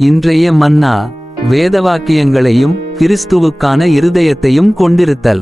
இன்றைய மன்னா வேதவாக்கியங்களையும் கிறிஸ்துவுக்கான இருதயத்தையும் கொண்டிருத்தல்.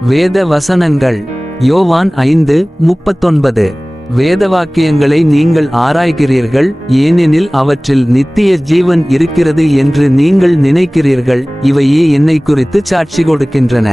வேத வசனங்கள் யோவான் ஐந்து முப்பத்தொன்பது. வேதவாக்கியங்களை நீங்கள் ஆராய்கிறீர்கள் ஏனெனில் அவற்றில் நித்திய ஜீவன் இருக்கிறது என்று நீங்கள் நினைக்கிறீர்கள் இவையே என்னை குறித்து சாட்சி கொடுக்கின்றன.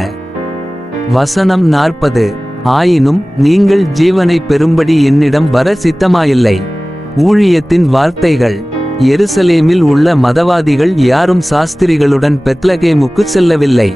வசனம் நாற்பது. ஆயினும் நீங்கள் ஜீவனை பெறும்படி என்னிடம் வர சித்தமாயில்லை. ஊழியத்தின் வார்த்தைகள் எருசலேமில் உள்ள மதவாதிகள் யாரும் சாஸ்திரிகளுடன் பெத்லகேமுக்கு செல்லவில்லை.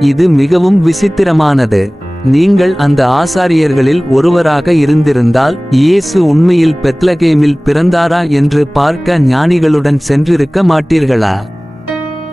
இது மிகவும் விசித்திரமானது. நீங்கள் அந்த ஆசாரியர்களில் ஒருவராக இருந்திருந்தால் இயேசு உண்மையில் பெத்லகேமில் பிறந்தாரா என்று பார்க்க ஞானிகளுடன் சென்றிருக்க மாட்டீர்களா?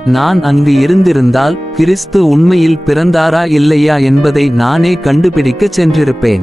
நான் அங்கு இருந்திருந்தால் கிறிஸ்து உண்மையில் பிறந்தாரா இல்லையா என்பதை நானே கண்டுபிடிக்கச் சென்றிருப்பேன்.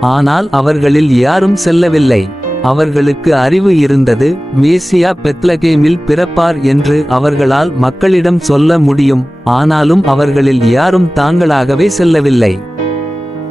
ஆனால் அவர்களில் யாரும் செல்லவில்லை. அவர்களுக்கு அறிவு இருந்தது. மேசியா பெத்லகேமில் பிறப்பார் என்று அவர்களால் மக்களிடம் சொல்ல முடியும். ஆனாலும் அவர்களில் யாரும் தாங்களாகவே செல்லவில்லை.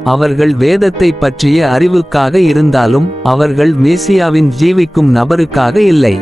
அவர்கள் வேதத்தை பற்றிய அறிவுக்காக இருந்தாலும் அவர்கள் மேசியாவின் ஜீவிக்கும் நபருக்காக இல்லை.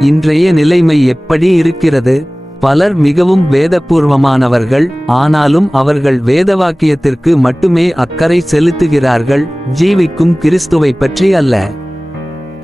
இன்றைய நிலைமை எப்படி இருக்கிறது? பலர் மிகவும் வேதபூர்வமானவர்கள் ஆனாலும் அவர்கள் வேதவாக்கியத்திற்கு மட்டுமே அக்கறை செலுத்துகிறார்கள். ஜீவிக்கும் கிறிஸ்துவை பற்றி அல்ல.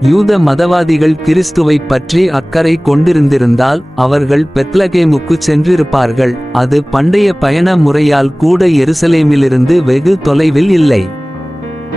யூத மதவாதிகள் கிறிஸ்துவை பற்றி அக்கறை கொண்டிருந்திருந்தால் அவர்கள் பெத்லகேமுக்கு சென்றிருப்பார்கள். அது பண்டைய பயண முறையால் கூட எருசலேமிலிருந்து வெகு தொலைவில் இல்லை.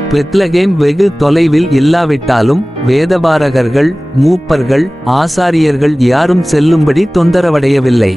பெத்லகேம் வெகு தொலைவில் இல்லாவிட்டாலும் வேதபாரகர்கள் மூப்பர்கள் ஆசாரியர்கள் யாரும் செல்லும்படி தொந்தரவடையவில்லை.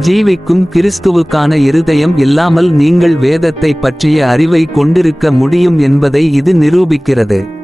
ஜீவிக்கும் கிறிஸ்துவுக்கான இருதயம் இல்லாமல் நீங்கள் வேதத்தை பற்றிய அறிவை கொண்டிருக்க முடியும் என்பதை இது நிரூபிக்கிறது.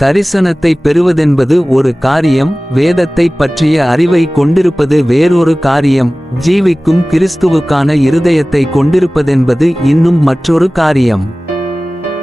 தரிசனத்தை பெறுவதென்பது ஒரு காரியம் வேதத்தை பற்றிய அறிவை கொண்டிருப்பது வேறொரு காரியம் ஜீவிக்கும் கிறிஸ்துவுக்கான இருதயத்தை கொண்டிருப்பதென்பது இன்னும் மற்றொரு காரியம்.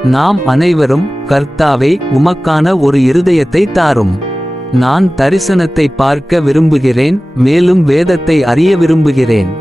நாம் அனைவரும் கர்த்தாவே உமக்கான ஒரு இருதயத்தை தாரும். நான் தரிசனத்தை பார்க்க விரும்புகிறேன் மேலும் வேதத்தை அறிய விரும்புகிறேன்.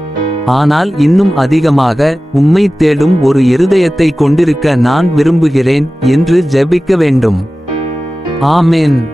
ஆனால் இன்னும் அதிகமாக உம்மை தேடும் ஒரு இருதயத்தை கொண்டிருக்க நான் விரும்புகிறேன் என்று ஜெபிக்க வேண்டும். ஆமேன்.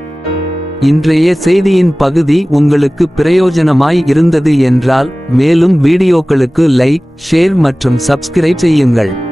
இன்றைய செய்தியின் பகுதி உங்களுக்கு பிரயோஜனமாய் இருந்தது என்றால் மேலும் வீடியோக்களுக்கு லைக் ஷேர் மற்றும் சப்ஸ்கிரைப் செய்யுங்கள்.